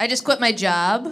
I just quit my job.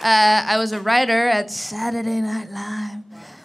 Uh, I was a writer at Saturday Night Live.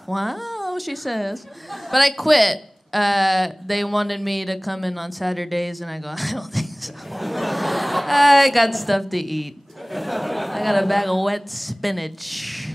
Wow, she says. But I quit. Uh, they wanted me to come in on Saturdays, and I go, I don't think so. I got stuff to eat. I got a bag of wet spinach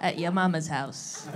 at your mama's house.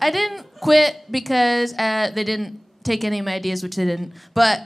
I didn't quit because uh, they didn't take any of my ideas, which they didn't. But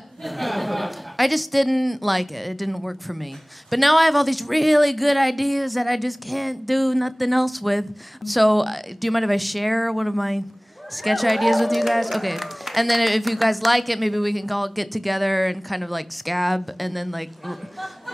I just didn't like it. It didn't work for me. But now I have all these really good ideas that I just can't do nothing else with. So, uh, do you mind if I share one of my sketch ideas with you guys? Okay. And then if you guys like it, maybe we can all get together and kind of like scab and then like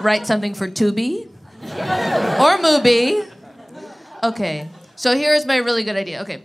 write something for Tubi or Mubi. Okay. So here's my really good idea. Okay.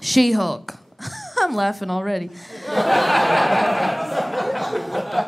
She Hulk. I'm laughing already.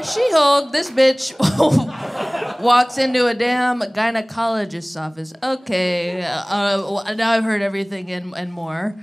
She Hulk, this bitch walks into a damn gynecologist's office. Okay, uh, now I've heard everything and, and more.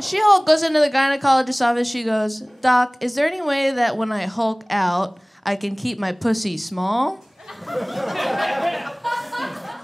She Hulk goes into the gynecologist's office. She goes, Doc, is there any way that when I Hulk out, I can keep my pussy small?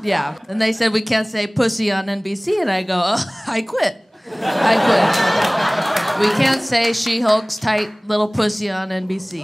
Yeah. And they said, we can't say pussy on NBC. And I go, oh, I quit. I quit. We can't say She Hulk's tight little pussy on NBC.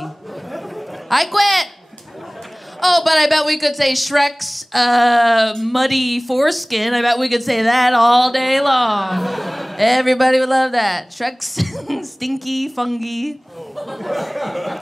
I quit. Oh, but I bet we could say Shrek's uh, muddy foreskin. I bet we could say that all day long. Everybody would love that. Shrek's stinky fungi.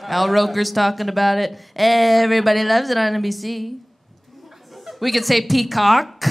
Al Roker's talking about it. Everybody loves it on NBC. We could say peacock.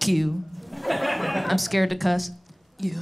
Q. I'm scared to cuss. You.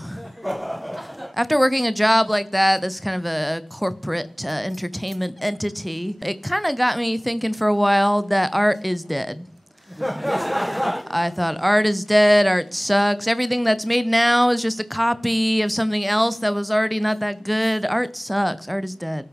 After working a job like that, this kind of a corporate uh, entertainment entity, it kind of got me thinking for a while that art is dead. I thought art is dead, art sucks. Everything that's made now is just a copy of something else that was already not that good. Art sucks, art is dead.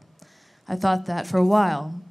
I thought that for a while.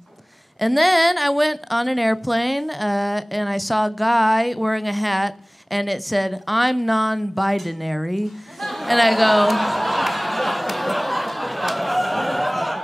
And then I went on an airplane uh, and I saw a guy wearing a hat and it said, I'm non binary. And I go,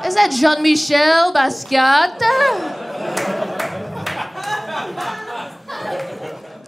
Is that Jean Michel Basquiat?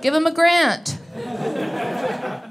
Give him a grant.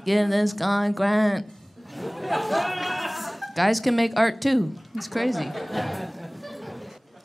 Give this guy a grant. Guys can make art too. It's crazy.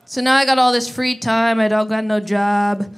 So now I got all this free time. I don't got no job,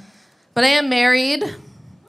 but I am married.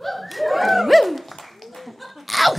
Woo! Ow!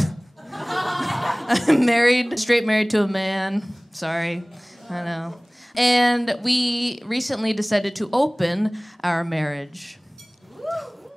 I'm married, straight married to a man. Sorry, I know. And we recently decided to open our marriage.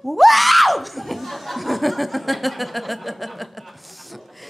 Woo!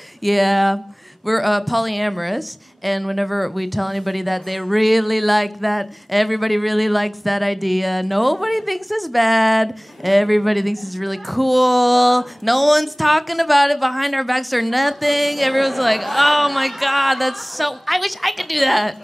yeah, we're uh, polyamorous, and whenever we tell anybody that, they really like that. Everybody really likes that idea. Nobody thinks it's bad. Everybody thinks it's really cool. No one's talking about it behind our backs or nothing. Everyone's like, oh my God, that's so, I wish I could do that.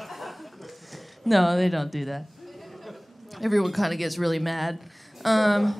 No, they don't do that. Everyone kind of gets really mad. Um,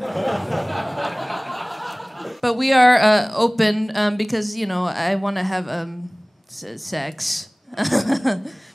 but we are uh, open um, because, you know, I want to have. Um, sex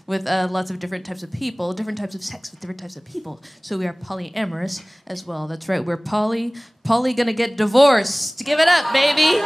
with uh, lots of different types of people, different types of sex with different types of people. So we are polyamorous as well. That's right. We're poly, poly gonna get divorced. Give it up, baby.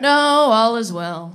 no, all is well.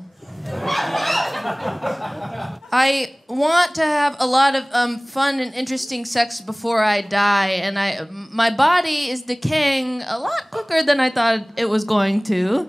I want to have a lot of um, fun and interesting sex before I die, and I my body is decaying a lot quicker than I thought it was going to.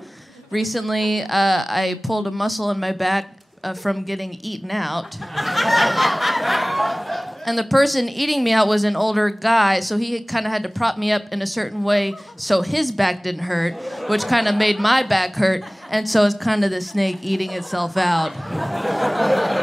Recently, uh, I pulled a muscle in my back uh, from getting eaten out. and the person eating me out was an older guy, so he kind of had to prop me up in a certain way so his back didn't hurt, which kind of made my back hurt. And so it's kind of the snake eating itself out.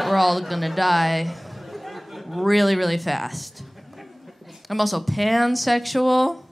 We're all gonna die really, really fast. I'm also pansexual.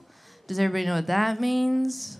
Does everybody know what that means?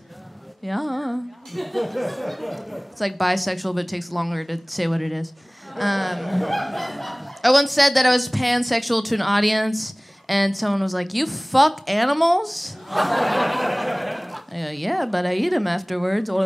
Yeah. It's like bisexual, but it takes longer to say what it is. Um, I once said that I was pansexual to an audience, and someone was like, "You fuck animals." Go, "Yeah, but I eat them afterwards."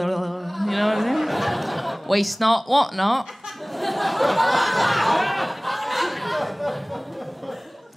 You know what I mean? Waste not, want not.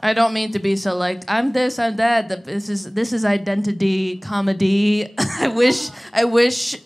I don't mean to be so like I'm this, I'm that. This is this is identity comedy. I wish I wish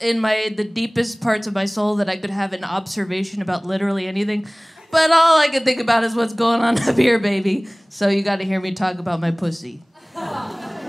in my the deepest parts of my soul that I could have an observation about literally anything. But all I can think about is what's going on up here, baby. So you got to hear me talk about my pussy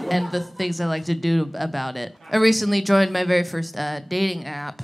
and the things I like to do about it. I recently joined my very first uh, dating app.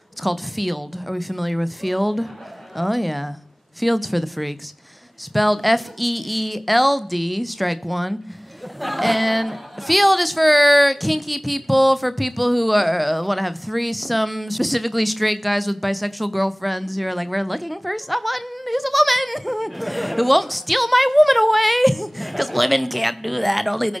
It's called Feeld. Are we familiar with Feeld? Oh yeah, Feeld's for the freaks. Spelled F E E L D, strike one. And Feeld is for kinky people, for people who are, uh, want to have threesomes, specifically straight guys with bisexual girlfriends who are like, we're looking for someone who's a woman who won't steal my woman away. Because women can't do that, only the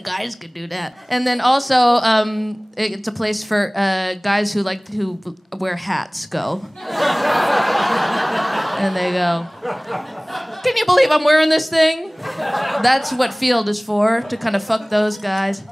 guys can do that. And then also, um, it's a place for uh, guys who like who wear hats go. and they go, Can you believe I'm wearing this thing? That's what Feeld is for, to kind of fuck those guys.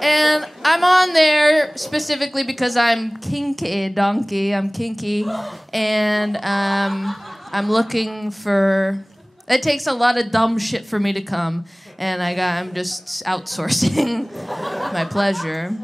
And I'm on there specifically because I'm kinky, donkey. I'm kinky. And um, I'm looking for. It takes a lot of dumb shit for me to come. And I got, I'm just outsourcing my pleasure.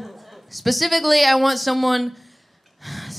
Specifically, I want someone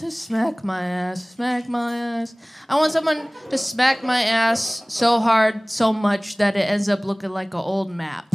to smack my ass, smack my ass. I want someone to smack my ass so hard, so much that it ends up looking like an old map.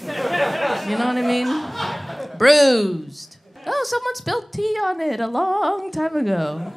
You know what I mean? Bruised. Oh, someone spilled tea on it a long time ago.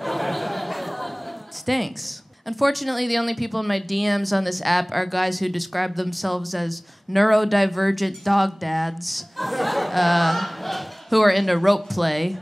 Stinks. Unfortunately, the only people in my DMs on this app are guys who describe themselves as neurodivergent dog dads uh, who are into rope play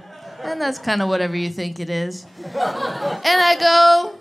and that's kind of whatever you think it is. And I go,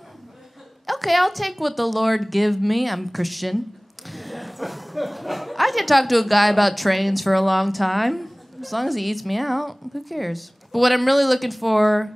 okay, I'll take what the Lord give me. I'm Christian. I could talk to a guy about trains for a long time. As long as he eats me out, who cares? But what I'm really looking for,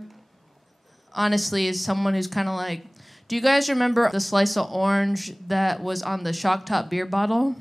honestly, is someone who's kind of like, do you guys remember the slice of orange that was on the shock top beer bottle?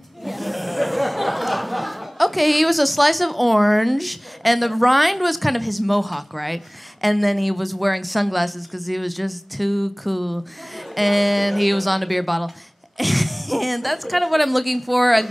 Okay, he was a slice of orange, and the rind was kind of his mohawk, right? And then he was wearing sunglasses because he was just too cool, and he was on a beer bottle. and that's kind of what I'm looking for. A,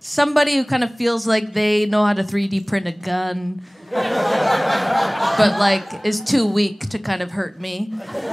somebody who kind of feels like they know how to 3D print a gun, but like is too weak to kind of hurt me.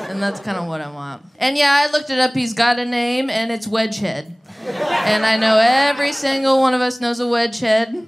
And that's kind of what I want. And yeah, I looked it up. He's got a name, and it's Wedgehead. And I know every single one of us knows a wedgehead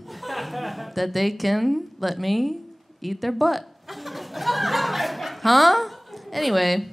that they can let me eat their butt. Huh? Anyway.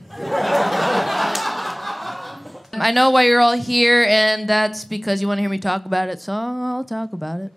I know why you're all here, and that's because you want to hear me talk about it, so I'll talk about it.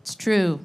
It's true.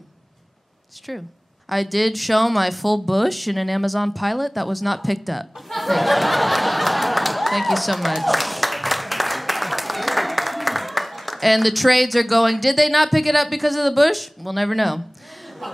It's true. I did show my full bush in an Amazon pilot that was not picked up. Thank you so much and the trades are going, did they not pick it up because of the bush? We'll never know.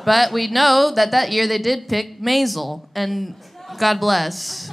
But we know that that year they did pick Maisel, and God bless.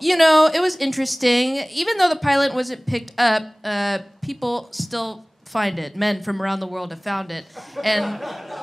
You know, it was interesting. Even though the pilot wasn't picked up, uh, people still find it. Men from around the world have found it. And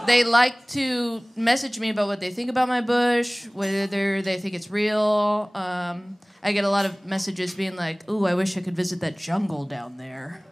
they like to message me about what they think about my bush, whether they think it's real. Um, I get a lot of messages being like, ooh, I wish I could visit that jungle down there.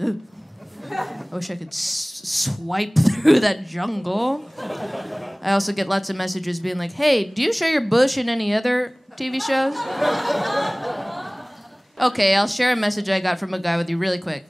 I wish I could s- swipe through that jungle. I also get lots of messages being like, hey, do you show your bush in any other TV shows? okay, I'll share a message I got from a guy with you really quick.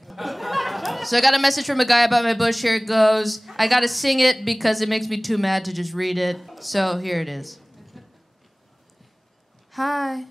So I got a message from a guy about my bush. Here it goes. I gotta sing it because it makes me too mad to just read it. So here it is. Hi.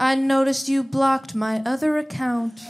I noticed you blocked my other account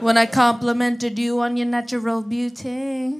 when I complimented you on your natural beauty.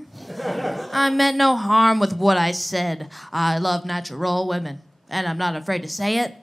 I meant no harm with what I said. I love natural women, and I'm not afraid to say it.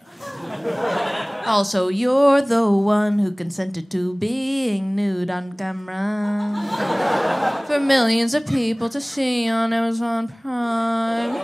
Also, you're the one who consented to being nude on camera for millions of people to see on Amazon Prime.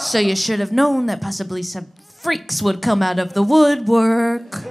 So you should have known that possibly some freaks would come out of the woodwork.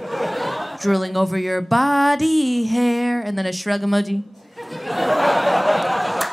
drooling over your body hair, and then a shrug emoji.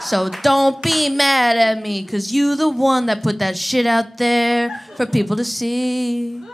So don't be mad at me, cause you the one that put that shit out there for people to see.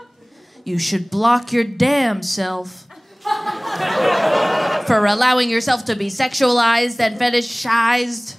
You should block your damn self for allowing yourself to be sexualized and fetishized.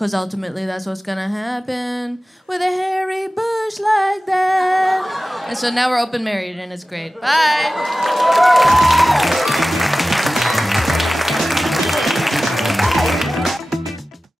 Because ultimately, that's what's gonna happen with a hairy bush like that. And so now we're open married, and it's great. Bye.